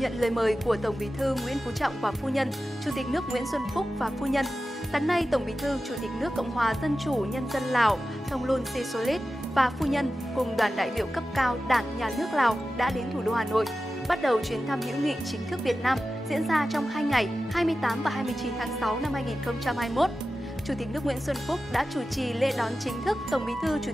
nhận lời mời của Tổng Bí thư Nguyễn Phú Trọng và phu nhân, Chủ tịch nước Nguyễn Xuân Phúc và phu nhân. Sáng nay, Tổng Bí thư Chủ tịch nước Cộng hòa Dân chủ Nhân dân Lào Thông Luân Si Solit và phu nhân cùng đoàn đại biểu cấp cao Đảng Nhà nước Lào đã đến thủ đô Hà Nội, bắt đầu chuyến thăm hữu nghị chính thức Việt Nam diễn ra trong 2 ngày 28 và 29 tháng 6 năm 2021. Chủ tịch nước Nguyễn Xuân Phúc đã chủ trì lễ đón chính thức Tổng Bí thư Chủ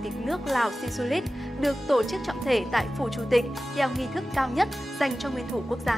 tịch nước Lào Sisulit được tổ chức trọng thể tại phủ Chủ tịch theo nghi thức cao nhất dành cho nguyên thủ quốc gia.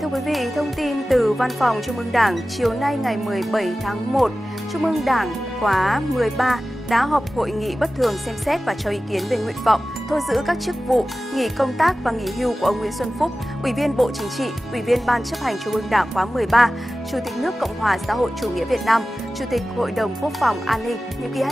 Thưa quý vị, thông tin từ Văn phòng Trung ương Đảng chiều nay ngày 17 tháng 1, Trung ương Đảng khóa 13 đã họp hội nghị bất thường xem xét và cho ý kiến về nguyện vọng thôi giữ các chức vụ, nghỉ công tác và nghỉ hưu của ông Nguyễn Xuân Phúc, Ủy viên Bộ Chính trị, Ủy viên Ban chấp hành Trung ương Đảng khóa 13, Chủ tịch nước Cộng hòa xã hội chủ nghĩa Việt Nam, Chủ tịch Hội đồng Quốc phòng An ninh nhiệm kỳ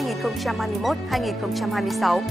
2021-2026.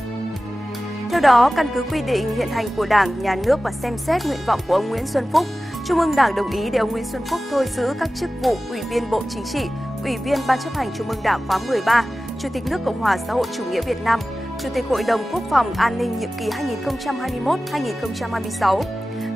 Theo đó, căn cứ quy định hiện hành của Đảng, Nhà nước và xem xét nguyện vọng của ông Nguyễn Xuân Phúc, Trung ương Đảng đồng ý để ông Nguyễn Xuân Phúc thôi giữ các chức vụ Ủy viên Bộ Chính trị, Ủy viên Ban chấp hành Trung ương Đảng khóa 13, Chủ tịch nước Cộng hòa xã hội chủ nghĩa Việt Nam, Chủ tịch Hội đồng Quốc phòng An ninh nhiệm kỳ 2021-2026.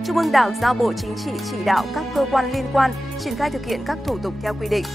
Trung ương Đảng giao Bộ Chính trị chỉ đạo các cơ quan liên quan triển khai thực hiện các thủ tục theo quy định.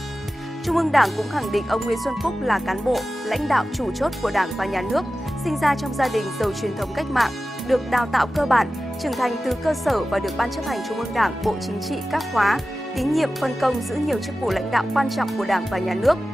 Trung ương Đảng cũng khẳng định ông Nguyễn Xuân Phúc là cán bộ, lãnh đạo chủ chốt của Đảng và Nhà nước, sinh ra trong gia đình giàu truyền thống cách mạng, được đào tạo cơ bản, trưởng thành từ cơ sở và được Ban chấp hành Trung ương Đảng, Bộ Chính trị các khóa, tín nhiệm phân công giữ nhiều chức vụ lãnh đạo quan trọng của Đảng và Nhà nước –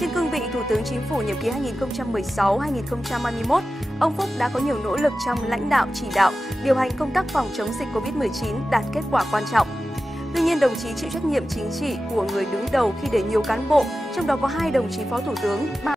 trên cương vị Thủ tướng Chính phủ nhiệm kỳ 2016-2021, ông Phúc đã có nhiều nỗ lực trong lãnh đạo chỉ đạo, điều hành công tác phòng chống dịch COVID-19 đạt kết quả quan trọng. Tuy nhiên, đồng chí chịu trách nhiệm chính trị của người đứng đầu khi để nhiều cán bộ, trong đó có hai đồng chí phó thủ tướng,